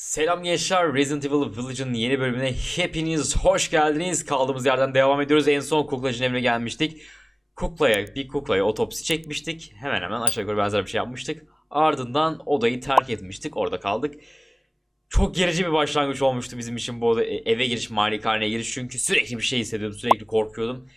Selam gençler, Resident Evil Village'ın yeni bölümüne hepiniz hoş geldiniz. Kaldığımız yerden devam ediyoruz. En son kuklacının evine gelmiştik. Kuklaya, bir kuklaya otopsi çekmiştik. Hemen hemen aşağı yukarı benzer bir şey yapmıştık. Ardından odayı terk etmiştik. Orada kaldık. Çok gerici bir başlangıç olmuştu bizim için bu oda, e, eve giriş, malikaneye giriş. Çünkü sürekli bir şey hissediyordum, sürekli korkuyordum.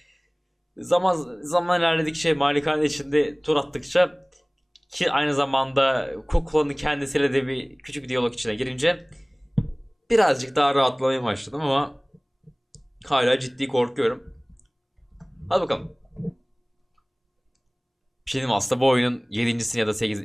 Zaman zaman ilerledikçe malikane içinde tur attıkça ki aynı zamanda Kukla'nın kendisiyle de bir küçük bir diyalog içine girince birazcık daha rahatlamaya başladım ama hala ciddi korkuyorum. Hadi bakalım. Bir şey diyeyim aslında bu oyunun 7.sini ya da 8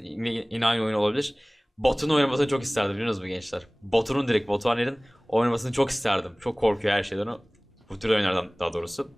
yine aynı oyun olabilir. Batu'nun oynamasını çok isterdim biliyor musunuz gençler? Batu'nun direkt Batuhaner'in oynamasını çok isterdim. Çok korkuyor her şeyden o. Bu tür oyunlardan daha doğrusu.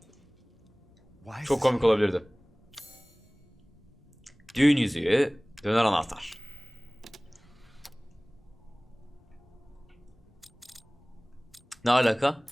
Çok komik olabilirdi. Düğün yüzüğü, döner anahtar. Ne alaka?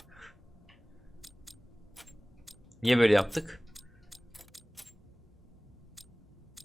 Niye böyle yaptık?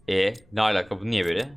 E ne alaka bu niye böyle?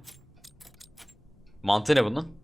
Mantığı ne bunun?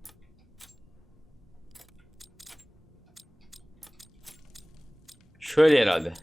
Şöyle herhalde.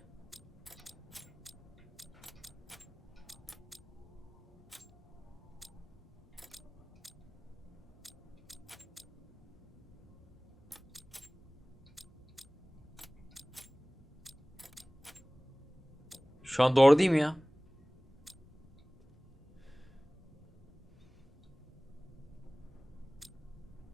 Şu an doğru değil mi ya?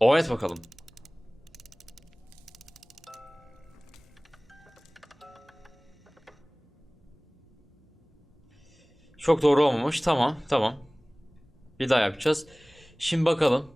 Oynat bakalım. Çok doğru olmamış. Tamam, tamam. Bir daha yapacağız. Şimdi bakalım.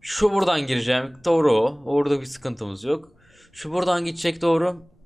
Şu buradan gireceğim. Doğru o. Orada bir sıkıntımız yok. Şu buradan gidecek doğru.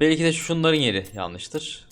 Belki de şunların yeri yanlıştır.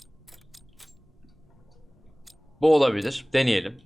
Bu olabilir. Deneyelim.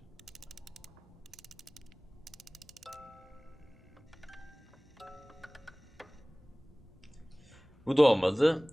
Bu da olmadı.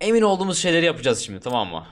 Emin olduğumuz şeyleri yapacağız şimdi tamam mı?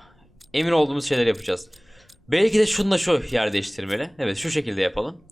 Emin olduğumuz şeyleri yapacağız. Belki de şununla şu yer değiştirmeli. Evet şu şekilde yapalım.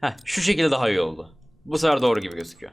Heh, şu şekilde daha iyi oldu. Bu sefer doğru gibi gözüküyor.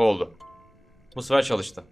Oldu. Bu sefer çalıştı.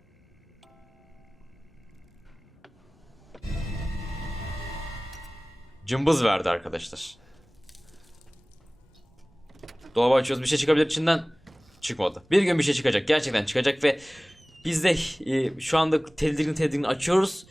Cımbız verdi arkadaşlar. Dolabı açıyoruz. Bir şey çıkabilir içinden. Çıkmadı. Bir gün bir şey çıkacak. Gerçekten çıkacak ve biz de e, şu anda tedirgin tedirgin açıyoruz.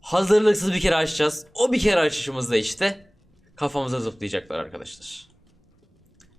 Hazırlıksız bir kere açacağız. O bir kere açışımızda işte kafamıza zıplayacaklar arkadaşlar.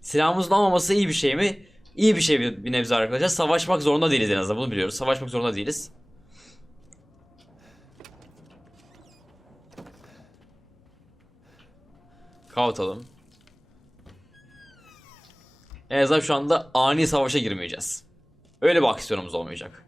Silahımızın olmaması iyi bir şey mi? İyi bir şey bir, bir nebze arkadaşlar. Savaşmak zorunda değiliz en azından bunu biliyoruz. Savaşmak zorunda değiliz. Kapatalım. En azından şu anda ani savaşa girmeyeceğiz. Öyle bir aksiyonumuz olmayacak.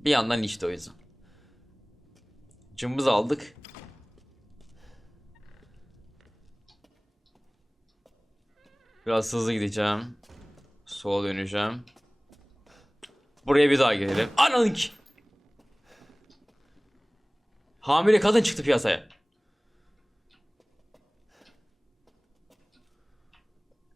Bir yandan işte o yüzden. Cımbız aldık. Biraz hızlı gideceğim. Sola döneceğim. Buraya bir daha girelim. Anank! Hamile kadın çıktı piyasaya.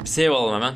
Bir save alalım hemen.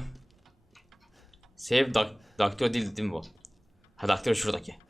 Save dak daktilo değil değil mi bu? Ha daktilo şuradaki.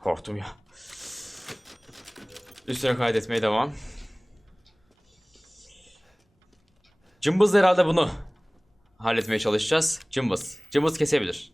Korktum ya. Üstüne kaydetmeye devam. Cımbız herhalde bunu halletmeye çalışacağız. Cımbız. Cımbız kesebilir.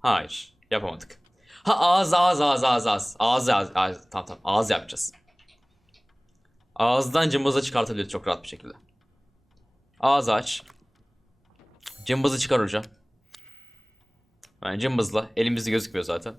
Hayır. Yapamadık. Ha ağız ağız ağız ağız ağız. Ağız ağız. ağız. Tamam tamam. Ağız yapacağız. Ağızdan cımbızı çıkartabiliriz çok rahat bir şekilde. Ağız aç. Cımbızı çıkar hocam. Yani cımbızla. Elimizde gözükmüyor zaten.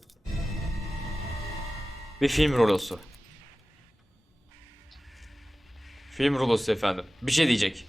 Bir film rulosu. Film rulosu efendim. Bir şey diyecek.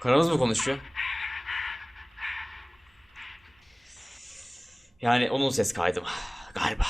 Karımız mı konuşuyor? Yani onun ses kaydı mı? Galiba.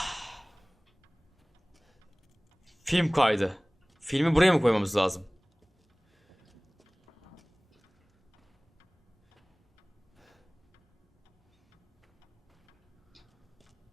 Film kaydı. Filmi buraya mı koymamız lazım?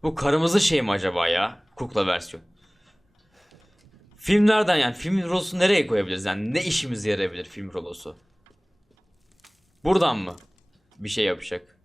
Bu karımızı şey mi acaba ya? Kukla versiyon. Film nereden yani? Film rolosunu nereye koyabiliriz? Yani ne işimize yarayabilir film rolosu? Buradan mı? Bir şey yapacak.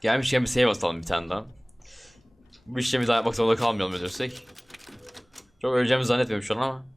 Gelmişken bir save atalım bir tane daha. Bu işlemi daha yapmak zorunda kalmayalım ölürsek. Çok öleceğimi zannetmiyorum şu an ama.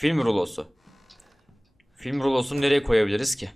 Film rulosu. Film rulosunu nereye koyabiliriz ki?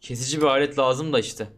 Kesici bir alet lazım da işte.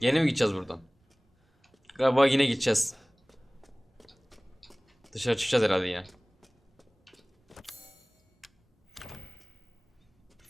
Yine mi gideceğiz buradan? Galiba yine gideceğiz. Dışarı çıkacağız herhalde yine.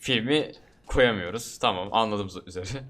Filmi koyamıyoruz. Tamam anladığımız üzere.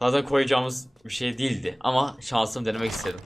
Zaten koyacağımız bir şey değildi ama şansımı denemek istedim.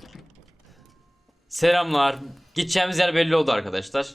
Selamlar. Gideceğimiz yer belli oldu arkadaşlar.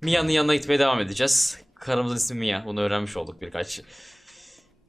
Mia'nın yanına gitmeye devam edeceğiz. Karımızın ismi Mia. Bunu öğrenmiş olduk birkaç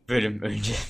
bölüm önce.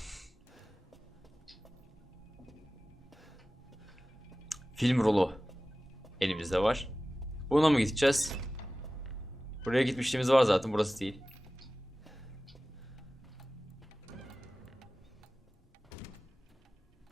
Film rolu elimizde var. Buna mı gideceğiz? Buraya gitmişliğimiz var zaten. Burası değil.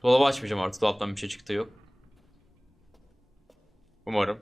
Dolabı açmayacağım artık. Dolaptan bir şey çıktı yok. Umarım.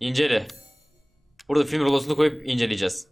İncele. Burada film rolosunu koyup inceleyeceğiz.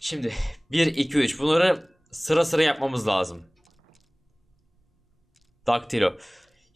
Şimdi 1, 2, 3 bunları sıra sıra yapmamız lazım. Daktilo.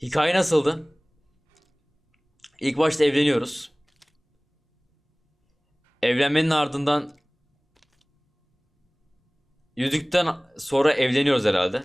Hikaye nasıldı? İlk başta evleniyoruz. Evlenmenin ardından yüzükten sonra evleniyoruz herhalde.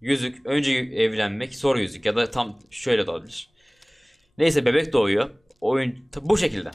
Yüzük, önce evlenmek, sonra yüzük ya da tam şöyle de olabilir. Neyse bebek doğuyor. Oyun bu şekilde.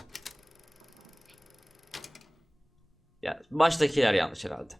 Ya baştakiler yanlış herhalde.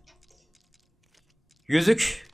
Yüzük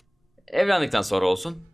evlendikten sonra olsun.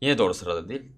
Yine doğru sırada değil.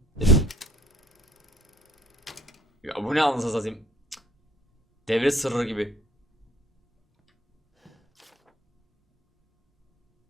Ya bu ne anlasını satayım. Devre sırrı gibi.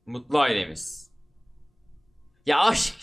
Mutlu ailemiz. Ya aşk.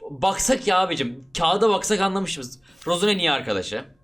Baksak ya abicim. Kağıda baksak anlamışız. Rose'un en iyi arkadaşı.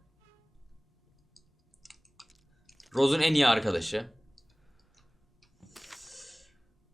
Rose'un en iyi arkadaşı.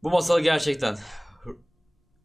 Bu masal gerçekten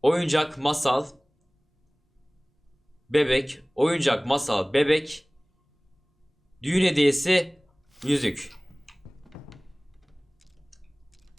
oyuncak, masal, bebek, oyuncak, masal, bebek, düğün hediyesi, yüzük.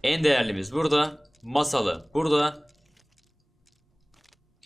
En değerlimiz burada, masalı burada.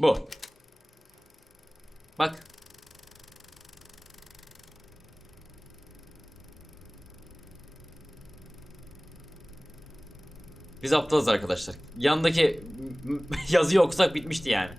Bu. Bak. Biz aptalız arkadaşlar. Yandaki yazıyı okusak bitmişti yani.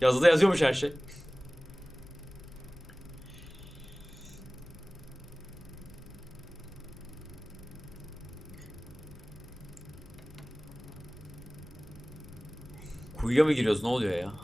Yazıda yazıyormuş her şey. Kuyuya mı giriyoruz? Ne oluyor ya?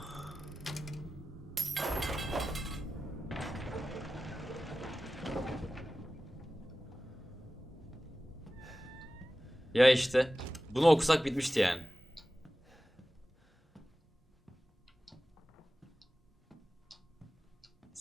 Ya işte. Bunu okusak bitmişti yani.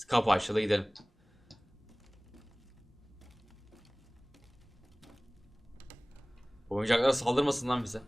Kapı aşağıda gidelim. Oyuncaklar saldırmasın lan bize.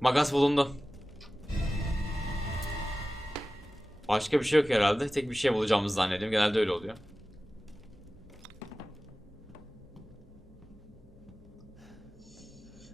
Makas bulundu. Başka bir şey yok herhalde. Tek bir şey bulacağımızı zannediyorum. Genelde öyle oluyor.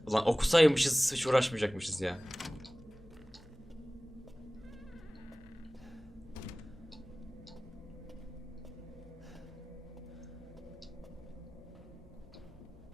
Ulan okusaymışız hiç uğraşmayacakmışız ya.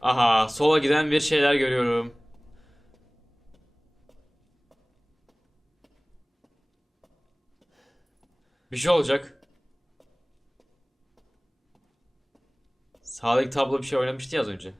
Aha sola giden bir şeyler görüyorum. Bir şey olacak. Sağdaki tablo bir şey oynamıştı ya az önce.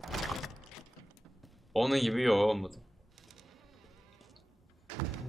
Onun gibi yok olmadı.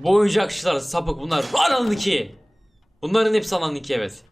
Bu oyuncakçılar sapık bunlar. Ananın ki. Bunların hepsi ananın ki evet.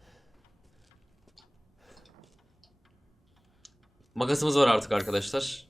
Makasımız var artık arkadaşlar.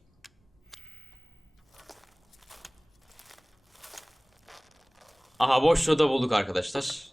Aha boşluğu da bulduk arkadaşlar.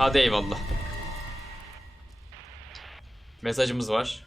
Hadi eyvallah. Mesajımız var.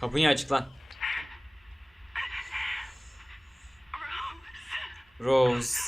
Kapıyı açık lan. Rose.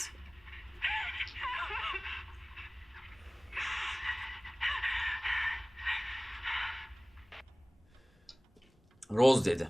Rose dedi.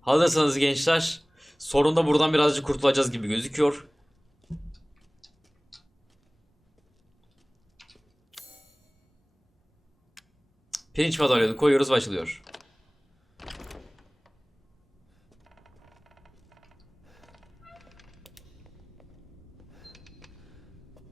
Hazırsanız gençler, sorunda buradan birazcık kurtulacağız gibi gözüküyor. Pirinç madalyonu koyuyoruz ve açılıyor.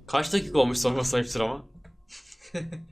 Kaç dakika olmuş savunma sahiptir ama?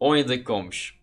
17 dakika olmuş.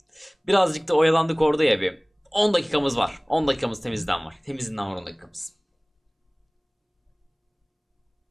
Birazcık da oyalandık orada ya bir. 10 dakikamız var. 10 dakikamız temizden var. Temizinden var 10 dakikamız.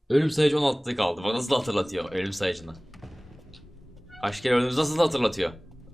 Ölüm sayıcı 16'da kaldı. Bana nasıl hatırlatıyor ölüm sayıcını? Kaç kere öldüğümüzü nasıl hatırlatıyor?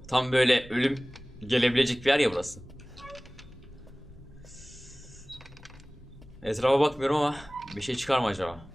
Tam böyle ölüm gelebilecek bir yer ya burası. Etrafa bakmıyorum ama bir şey çıkar mı acaba?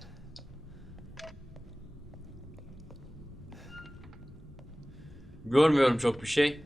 Görmüyorum çok bir şey.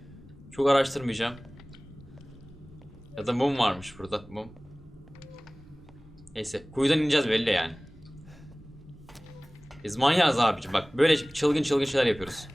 Çok araştırmayacağım. Ya da mum varmış burada mum. Neyse kuyudan ineceğiz belli yani. Biz manyağız abicim bak böyle çılgın çılgın şeyler yapıyoruz.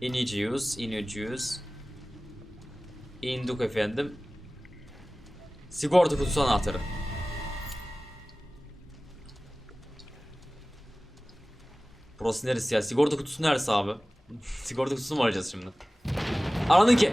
İneceğiz, ineceğiz. İndik efendim. Sigorta kutusu anahtarı. Burası neresi ya? Sigorta kutusu neresi abi? Sigorta kutusunu mu arayacağız şimdi? Aradın ki.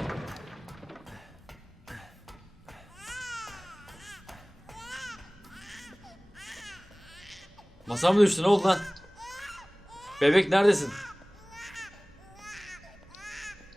Masam mı düştü ne oldu lan? Bebek neredesin?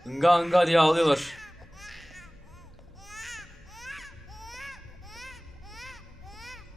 Nga nga diye ağlıyorlar.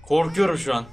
Korkuyorum şu an.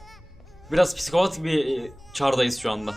Biraz psikopat bir e, çardayız şu anda.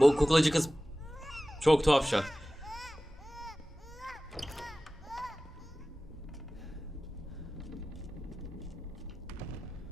Bu kuklacı kız çok tuhaf an.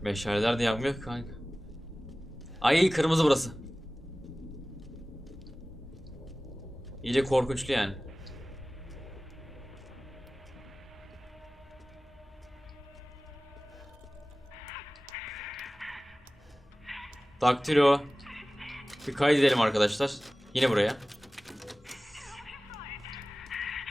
Meşaleler de yanmıyor ki kanka. Ay kırmızı burası. İyice korkunçlu yani. Daktilo. Bir kaydedelim arkadaşlar. Yine buraya.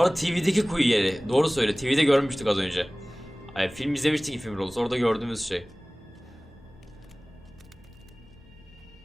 Bu arada TV'deki kuyu yeri. Doğru söyle. TV'de görmüştük az önce. Ay, film izlemiştik Film Rolls. Orada gördüğümüz şey.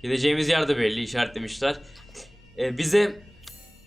Gideceğimiz yer de belli. işaretlemişler. Ee, bize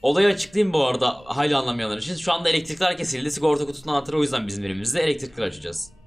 olayı açıklayayım bu arada hayli anlamayanlar için. Şu anda elektrikler kesildi. Sigorta kutusunun anahtarı o yüzden bizim elimizde. Elektrikleri açacağız.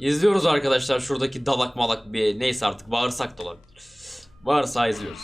İzliyoruz arkadaşlar şuradaki dalak malak bir neyse artık bağırsak da olabilir. Bağırsağı izliyoruz.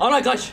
Ana kaç.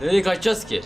Nereye kaçacağız ki?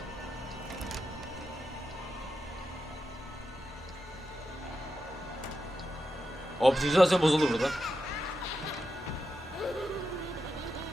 Optimizasyon bozuldu burada.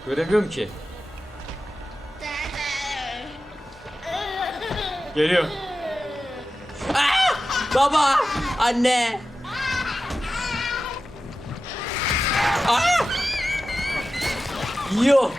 Göremiyorum ki. Geliyor. Baba! Anne! Aa! Yiyor.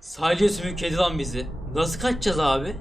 Sadece sümük kedi lan bizi. Nasıl kaçacağız abi?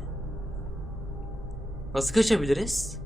Nasıl kaçabiliriz?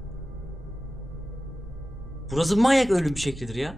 Burası manyak ölüm şeklidir ya.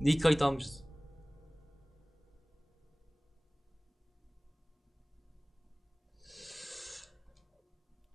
İlk kayıt almışız.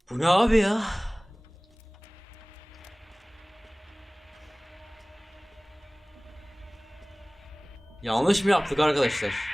Bu ne abi ya? Yanlış mı yaptık arkadaşlar?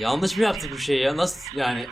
Yanlış mı yaptık bir şey ya? Nasıl yani?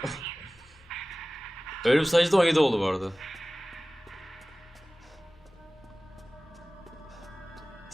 Ölüm sayısı da 17 oldu bu arada.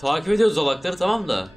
Takip ediyoruz dolakları tamam da.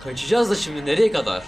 Kaçacağız da şimdi nereye kadar?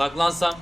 Saklansam.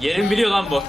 Yerim biliyor lan bu.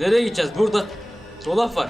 Nereye gideceğiz? Burada dolap var.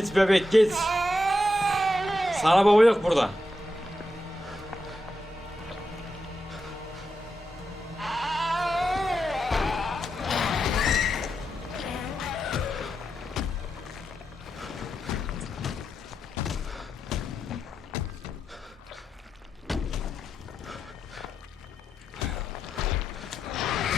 Git bebek git. Sana baba yok burada.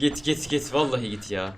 Git git git vallahi git ya.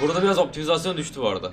Burada biraz optimizasyon düştü bu arada.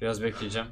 Biraz bekleyeceğim.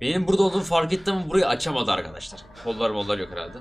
Benim burada olduğumu fark etti ama burayı açamadı arkadaşlar. Kollar mollar yok herhalde.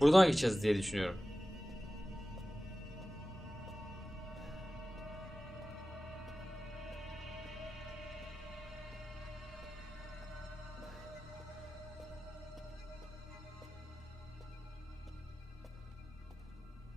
Buradan gideceğiz diye düşünüyorum.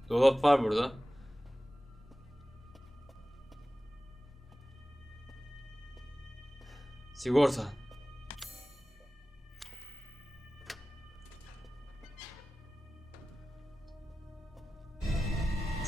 Dolap var burada. Sigorta.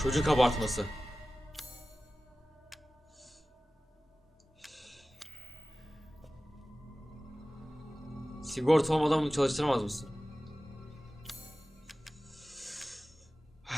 Çocuk abartması. Sigorta olmadan bunu çalıştıramaz mısın?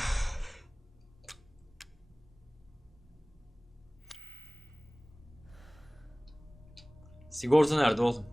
Sigorta nerede oğlum?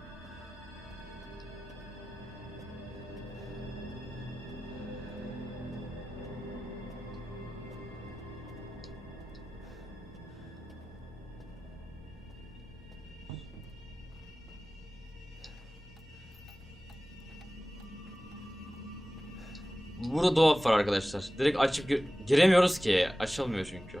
Burada dolap var arkadaşlar. Direkt açıp giremiyoruz ki. Açılmıyor çünkü.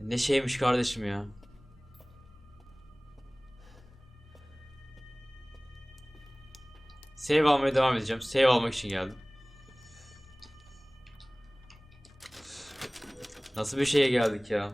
Ne şeymiş kardeşim ya. Save almaya devam edeceğim. Save almak için geldim. Nasıl bir şeye geldik ya?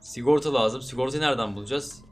Sigorta lazım. Sigortayı nereden bulacağız?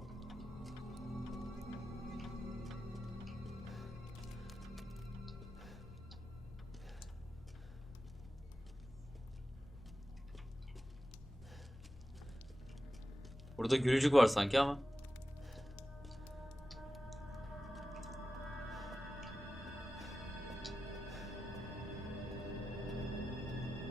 Burada gülücük var sanki ama.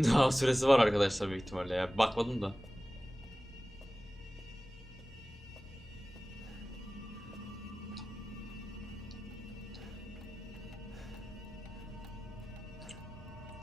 Bölümün daha süresi var arkadaşlar büyük ihtimalle ya. Bakmadım da.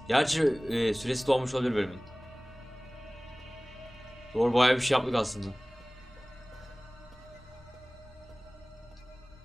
Gerçi e, süresi dolmuş olabilir bölümün. Doğru bayağı bir şey yaptık aslında.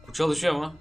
Bu çalışıyor mu?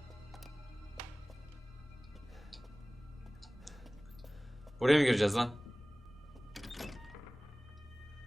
Buraya mı gireceğiz lan?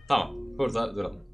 Tamam. Burada duralım.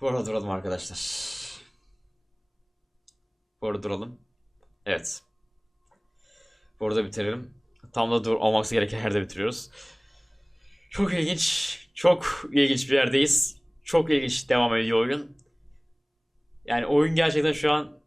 Burada duralım arkadaşlar. Burada duralım. Evet. Burada bitirelim. Tam da dur olması gereken yerde bitiriyoruz. Çok ilginç. Çok ilginç bir yerdeyiz. Çok ilginç devam ediyor oyun. Yani oyun gerçekten şu an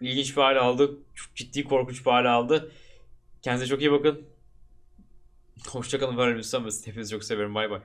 ilginç bir hale aldı. Çok ciddi korkunç bir hale aldı. Kendinize çok iyi bakın. Hoşçakalın. Ben Hepinizi çok seviyorum. Bay bay.